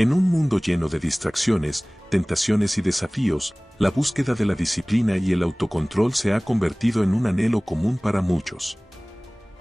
En un mundo lleno de distracciones, tentaciones y desafíos, la búsqueda de la disciplina y el autocontrol se ha convertido en un anhelo común para muchos.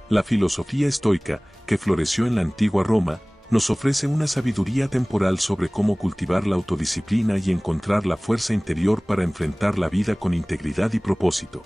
La filosofía estoica, que floreció en la antigua Roma, nos ofrece una sabiduría temporal sobre cómo cultivar la autodisciplina y encontrar la fuerza interior para enfrentar la vida con integridad y propósito.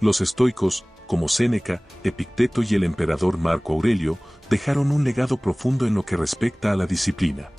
Los estoicos, como Séneca, Epicteto y el emperador Marco Aurelio, dejaron un legado profundo en lo que respecta a la disciplina.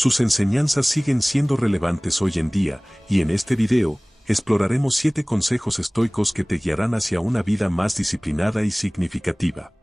Sus enseñanzas siguen siendo relevantes hoy en día, y en este video, exploraremos siete consejos estoicos que te guiarán hacia una vida más disciplinada y significativa.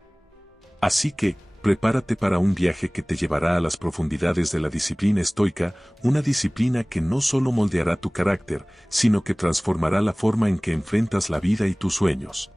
Así que, prepárate para un viaje que te llevará a las profundidades de la disciplina estoica, una disciplina que no solo moldeará tu carácter, sino que transformará la forma en que enfrentas la vida y tus sueños.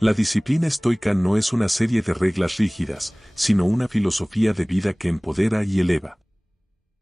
La disciplina estoica no es una serie de reglas rígidas, sino una filosofía de vida que empodera y eleva.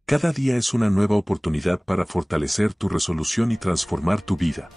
Cada día es una nueva oportunidad para fortalecer tu resolución y transformar tu vida.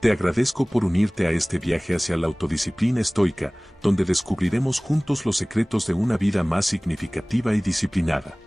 Te agradezco por unirte a este viaje hacia la autodisciplina estoica, donde descubriremos juntos los secretos de una vida más significativa y disciplinada.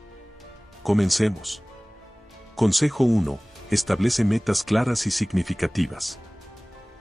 Comencemos. Consejo 1. Establece metas claras y significativas.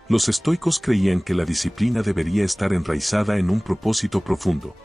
Los estoicos creían que la disciplina debería estar enraizada en un propósito profundo.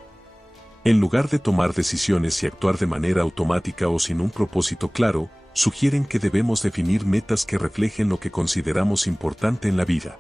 En lugar de tomar decisiones y actuar de manera automática o sin un propósito claro, sugieren que debemos definir metas que reflejen lo que consideramos importante en la vida.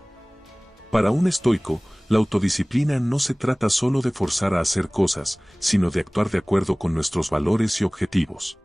Para un estoico, la autodisciplina no se trata solo de forzar a hacer cosas, sino de actuar de acuerdo con nuestros valores y objetivos.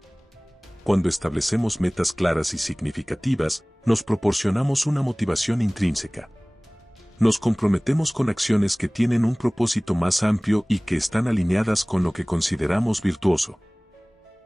Cuando establecemos metas claras y significativas, nos proporcionamos una motivación intrínseca. Nos comprometemos con acciones que tienen un propósito más amplio y que están alineadas con lo que consideramos virtuoso.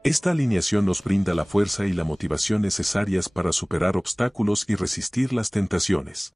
Esta alineación nos brinda la fuerza y la motivación necesarias para superar obstáculos y resistir las tentaciones.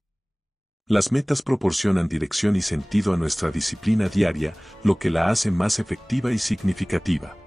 Las metas proporcionan dirección y sentido a nuestra disciplina diaria, lo que la hace más efectiva y significativa.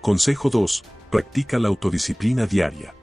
Consejo 2. Practica la autodisciplina diaria.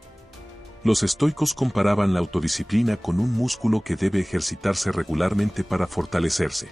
Los estoicos comparaban la autodisciplina con un músculo que debe ejercitarse regularmente para fortalecerse.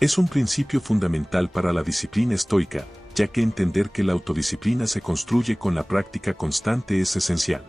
Es un principio fundamental para la disciplina estoica, ya que entender que la autodisciplina se construye con la práctica constante es esencial.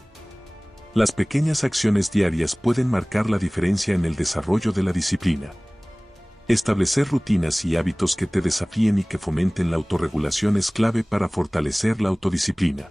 Las pequeñas acciones diarias pueden marcar la diferencia en el desarrollo de la disciplina. Establecer rutinas y hábitos que te desafíen y que fomenten la autorregulación es clave para fortalecer la autodisciplina.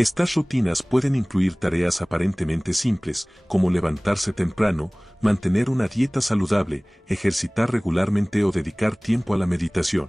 Estas rutinas pueden incluir tareas aparentemente simples, como levantarse temprano, mantener una dieta saludable, ejercitar regularmente o dedicar tiempo a la meditación.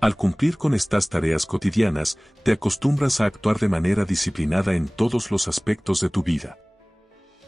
Al cumplir con estas tareas cotidianas, te acostumbras a actuar de manera disciplinada en todos los aspectos de tu vida.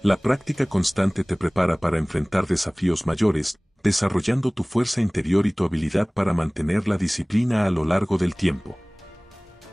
La práctica constante te prepara para enfrentar desafíos mayores, desarrollando tu fuerza interior y tu habilidad para mantener la disciplina a lo largo del tiempo.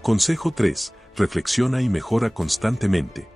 Consejo 3. Reflexiona y mejora constantemente.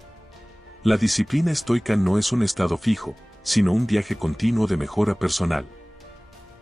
La disciplina estoica no es un estado fijo, sino un viaje continuo de mejora personal.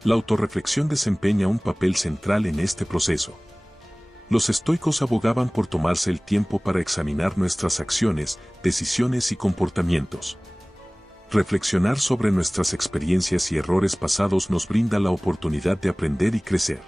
La autorreflexión desempeña un papel central en este proceso. Los estoicos abogaban por tomarse el tiempo para examinar nuestras acciones, decisiones y comportamientos. Reflexionar sobre nuestras experiencias y errores pasados nos brinda la oportunidad de aprender y crecer.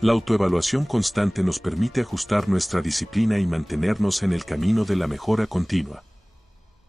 La autoevaluación constante nos permite ajustar nuestra disciplina y mantenernos en el camino de la mejora continua.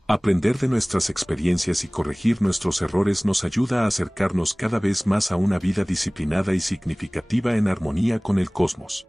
Aprender de nuestras experiencias y corregir nuestros errores nos ayuda a acercarnos cada vez más a una vida disciplinada y significativa en armonía con el cosmos.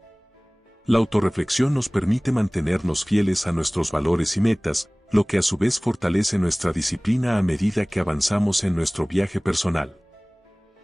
La autorreflexión nos permite mantenernos fieles a nuestros valores y metas, lo que a su vez fortalece nuestra disciplina a medida que avanzamos en nuestro viaje personal.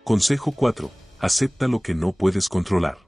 Consejo 4. Acepta lo que no puedes controlar.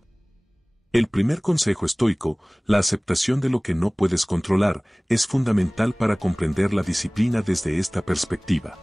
El primer consejo estoico, la aceptación de lo que no puedes controlar, es fundamental para comprender la disciplina desde esta perspectiva.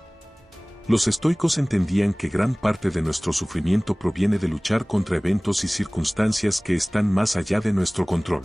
Los estoicos entendían que gran parte de nuestro sufrimiento proviene de luchar contra eventos y circunstancias que están más allá de nuestro control.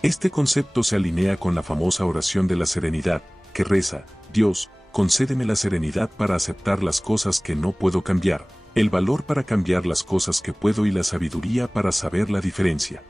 Este concepto se alinea con la famosa oración de la serenidad, que reza, Dios, concédeme la serenidad para aceptar las cosas que no puedo cambiar, el valor para cambiar las cosas que puedo y la sabiduría para saber la diferencia.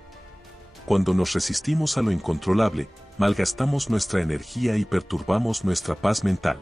Cuando nos resistimos a lo incontrolable, malgastamos nuestra energía y perturbamos nuestra paz mental.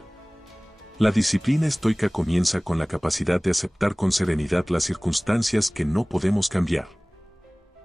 La disciplina estoica comienza con la capacidad de aceptar con serenidad las circunstancias que no podemos cambiar.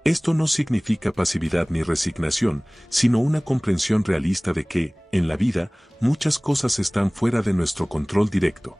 Esto no significa pasividad ni resignación, sino una comprensión realista de que, en la vida, muchas cosas están fuera de nuestro control directo.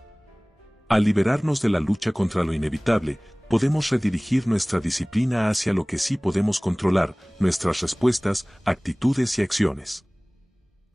Al liberarnos de la lucha contra lo inevitable, podemos redirigir nuestra disciplina hacia lo que sí podemos controlar, nuestras respuestas, actitudes y acciones.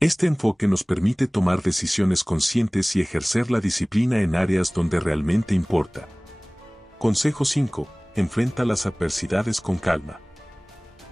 Este enfoque nos permite tomar decisiones conscientes y ejercer la disciplina en áreas donde realmente importa. Consejo 5. Enfrenta las adversidades con calma.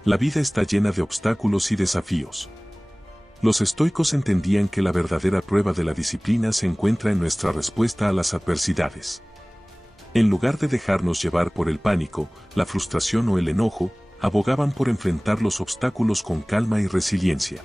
La vida está llena de obstáculos y desafíos. Los estoicos entendían que la verdadera prueba de la disciplina se encuentra en nuestra respuesta a las adversidades. En lugar de dejarnos llevar por el pánico, la frustración o el enojo, abogaban por enfrentar los obstáculos con calma y resiliencia.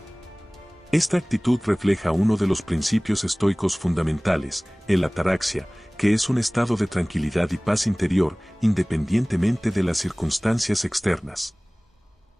Esta actitud refleja uno de los principios estoicos fundamentales, el ataraxia, que es un estado de tranquilidad y paz interior, independientemente de las circunstancias externas.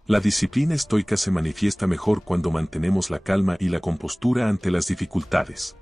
La disciplina estoica se manifiesta mejor cuando mantenemos la calma y la compostura ante las dificultades.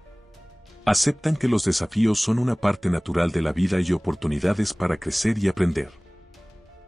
Aceptan que los desafíos son una parte natural de la vida y oportunidades para crecer y aprender.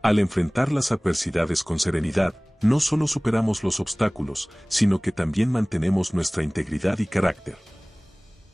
Al enfrentar las adversidades con serenidad, no solo superamos los obstáculos, sino que también mantenemos nuestra integridad y carácter.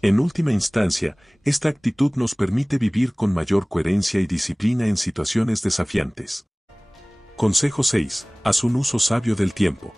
En última instancia, esta actitud nos permite vivir con mayor coherencia y disciplina en situaciones desafiantes. Consejo 6. Haz un uso sabio del tiempo.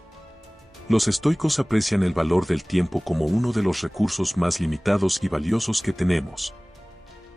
Los estoicos aprecian el valor del tiempo como uno de los recursos más limitados y valiosos que tenemos.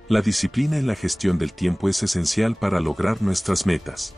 La disciplina en la gestión del tiempo es esencial para lograr nuestras metas.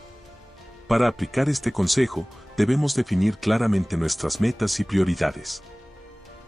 Para aplicar este consejo, debemos definir claramente nuestras metas y prioridades.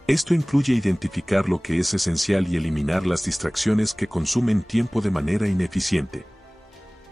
Esto incluye identificar lo que es esencial y eliminar las distracciones que consumen tiempo de manera ineficiente.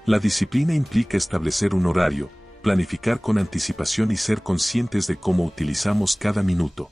La disciplina implica establecer un horario, planificar con anticipación y ser conscientes de cómo utilizamos cada minuto.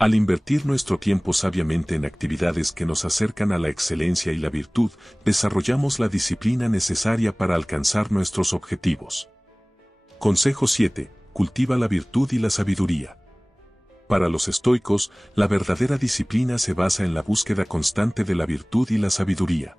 Al invertir nuestro tiempo sabiamente en actividades que nos acercan a la excelencia y la virtud, desarrollamos la disciplina necesaria para alcanzar nuestros objetivos. Consejo 7. Cultiva la virtud y la sabiduría. Para los estoicos, la verdadera disciplina se basa en la búsqueda constante de la virtud y la sabiduría.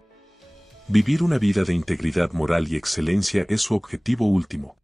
Vivir una vida de integridad moral y excelencia es su objetivo último.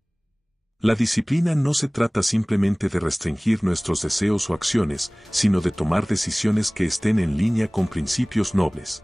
La disciplina no se trata simplemente de restringir nuestros deseos o acciones, sino de tomar decisiones que estén en línea con principios nobles.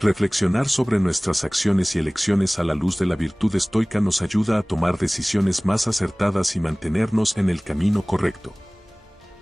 Reflexionar sobre nuestras acciones y elecciones a la luz de la virtud estoica nos ayuda a tomar decisiones más acertadas y mantenernos en el camino correcto.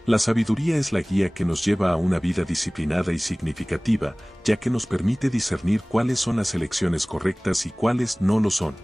La sabiduría es la guía que nos lleva a una vida disciplinada y significativa, ya que nos permite discernir cuáles son las elecciones correctas y cuáles no lo son.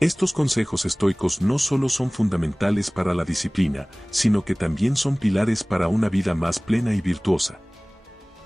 Estos consejos estoicos no solo son fundamentales para la disciplina, sino que también son pilares para una vida más plena y virtuosa.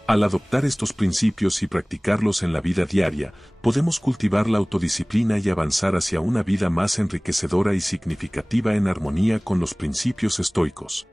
Al adoptar estos principios y practicarlos en la vida diaria, podemos cultivar la autodisciplina y avanzar hacia una vida más enriquecedora y significativa en armonía con los principios estoicos.